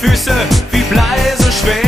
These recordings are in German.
Füße wie Blei so schwer.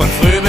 von früher.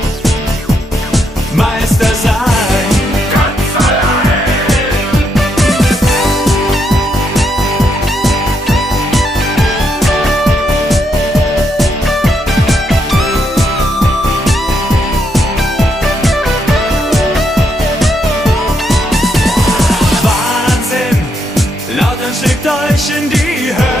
带神的痕。